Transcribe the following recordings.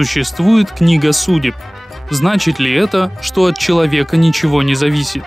Существует книга судеб. Значит ли это, что от человека ничего не зависит?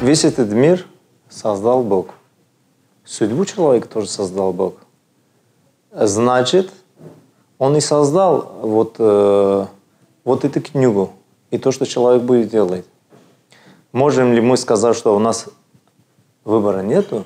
Весь этот мир создал Бог. Судьбу человека тоже создал Бог. Значит, Он и создал вот, э, вот эту книгу и то, что человек будет делать. Можем ли мы сказать, что у нас выбора нету?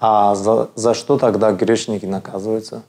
А за, за что тогда грешники наказываются?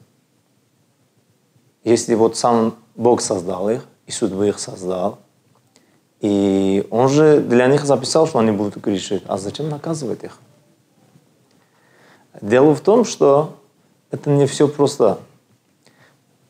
Если вот сам Бог создал их, и судьбу их создал, и Он же для них записал, что они будут грешить. А зачем наказывать их? Дело в том, что это не все просто.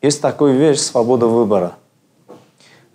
Есть такая вещь – свобода выбора.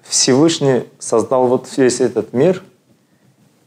Всевышний создал вот весь этот мир,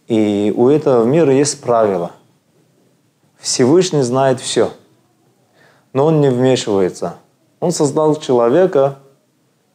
и у этого мира есть правила. Всевышний знает все, но он не вмешивается. Он создал человека,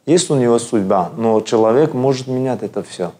есть у него судьба, но человек может менять это все.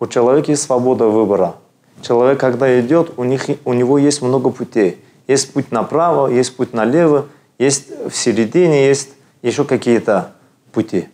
У человека есть свобода выбора. Человек, когда идет, у, них, у него есть много путей. Есть путь направо, есть путь налево, есть в середине, есть еще какие-то пути.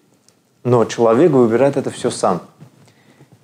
Но человек выбирает это все сам.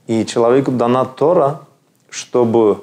И человеку дана Тора, чтобы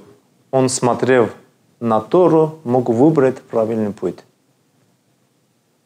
он, смотрев на Тору, мог выбрать правильный путь.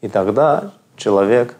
И тогда человек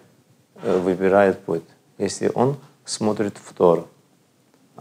э, выбирает путь, если он смотрит в Тору.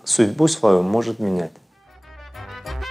Судьбу свою может менять.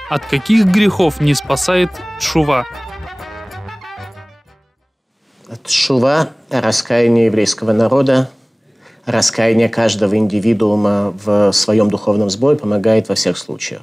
От каких грехов не спасает Шува? Шува – раскаяние еврейского народа, раскаяние каждого индивидуума в своем духовном сбое помогает во всех случаях.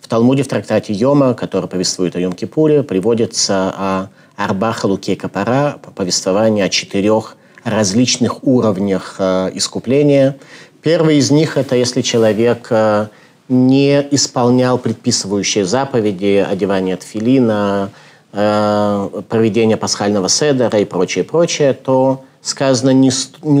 В Талмуде, в трактате Йома, который повествует о Йом-Кипуре, приводится о Арбаха Луке Капара, повествование о четырех различных уровнях э, искупления. Первый из них – это если человек э, не исполнял предписывающие заповеди, одевание тфилина, э, проведение пасхального седера и прочее, прочее, то сказано, не, не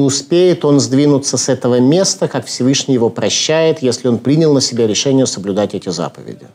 успеет он сдвинуться с этого места, как Всевышний его прощает, если он принял на себя решение соблюдать эти заповеди.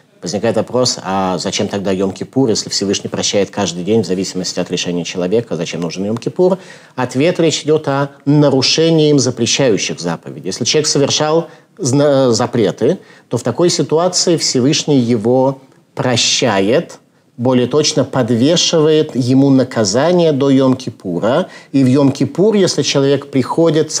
Возникает вопрос, а зачем тогда Йом-Кипур, если Всевышний прощает каждый день в зависимости от решения человека, зачем нужен Йом-Кипур? Ответ речь идет о нарушении им запрещающих заповедей. Если человек совершал запреты, то в такой ситуации Всевышний его прощает, более точно подвешивает ему наказание до Йом-Кипура. И в Йом-Кипур, если человек приходит с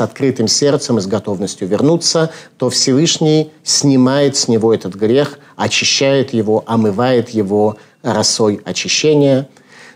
открытым сердцем и с готовностью вернуться, то Всевышний снимает с него этот грех, очищает его, омывает его росой очищения.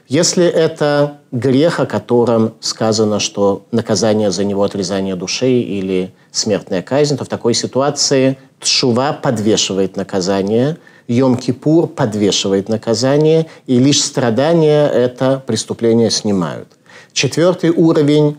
Если это грех, о котором сказано, что наказание за него отрезание души или смертная казнь, то в такой ситуации Тшува подвешивает наказание, Йом-Кипур подвешивает наказание, и лишь страдания это преступление снимают. Четвертый уровень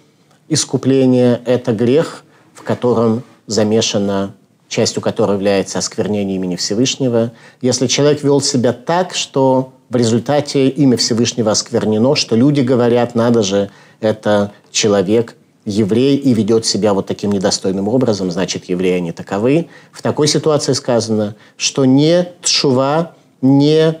искупления – это грех, в котором замешана частью которого является осквернение имени Всевышнего. Если человек вел себя так, что в результате имя Всевышнего осквернено, что люди говорят, надо же, это человек, еврей и ведет себя вот таким недостойным образом, значит, евреи они таковы. В такой ситуации сказано, что не Тшува, не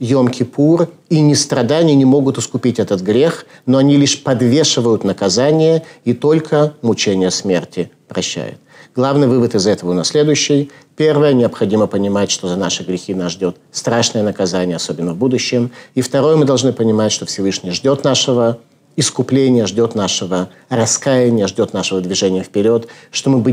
Йом-Кипур и не страдания не могут искупить этот грех, но они лишь подвешивают наказание и только мучение смерти прощает. Главный вывод из этого у нас следующий. Первое, необходимо понимать, что за наши грехи нас ждет страшное наказание, особенно в будущем. И второе, мы должны понимать, что Всевышний ждет нашего искупления, ждет нашего раскаяния, ждет нашего движения вперед, что мы бы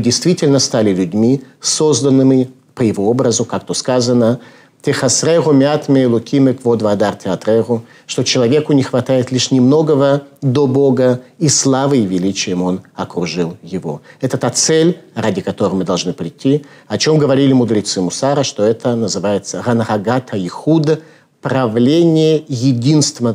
действительно стали людьми, созданными по его образу, как то сказано, Техасрегу мятме лукимек вот вадар театрегу, что человеку не хватает лишь немногого до Бога, и славы и величием Он окружил его. Это та цель, ради которой мы должны прийти, о чем говорили мудрецы Мусара, что это называется ганагата и худ, правление единства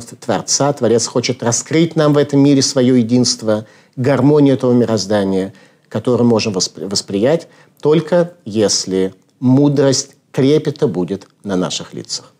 Творца. Творец хочет раскрыть нам в этом мире свое единство, гармонию этого мироздания, которое можем восприять только если мудрость трепета будет на наших лицах.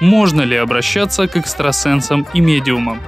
Можно ли обращаться к экстрасенсам и медиумам?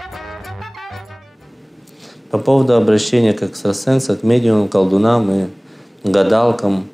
По поводу обращения к экстрасенсам, к медиумам, колдунам и гадалкам,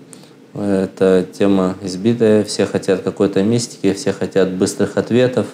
это тема избитая. Все хотят какой-то мистики, все хотят быстрых ответов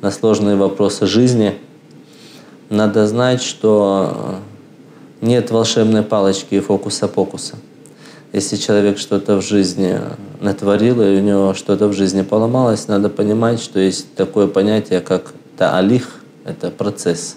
на сложные вопросы жизни. надо знать, что нет волшебной палочки и фокуса-покуса. Если человек что-то в жизни натворил, и у него что-то в жизни поломалось, надо понимать, что есть такое понятие, как таалих, это процесс.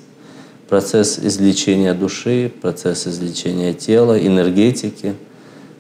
Процесс излечения души, процесс излечения тела, энергетики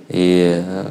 и э,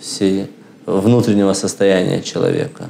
всей внутреннего состояния человека.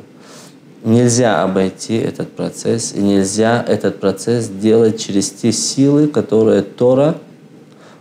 Нельзя обойти этот процесс, и нельзя этот процесс делать через те силы, которые Тора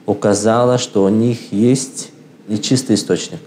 указала, что у них есть нечистый источник.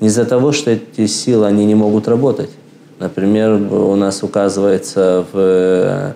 Не из-за того, что эти силы, они не могут работать. Например, у нас указывается в э,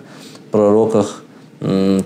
пророках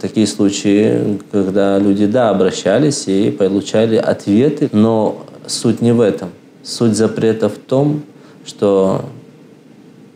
такие случаи, когда люди, да, обращались и получали ответы, но суть не в этом. Суть запрета в том, что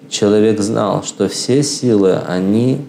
человек знал, что все силы, они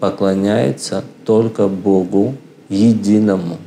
поклоняются только Богу единому.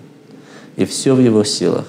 И все в его силах.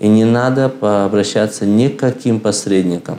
И не надо обращаться ни к каким посредникам,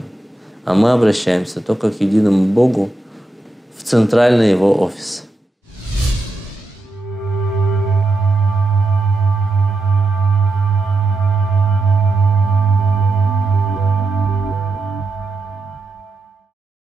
а мы обращаемся только к единому Богу в центральный его офис.